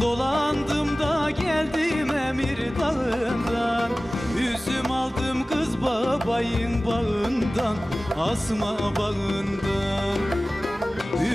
Dolandım da geldim Emir Dağı'ndan. Üzüm aldım kız babayın bağından Asma bağından.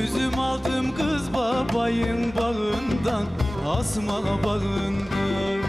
Üzüm aldım kız babayın bağından Asma bağından.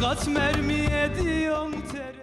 Kaç mermi ediyorum terim?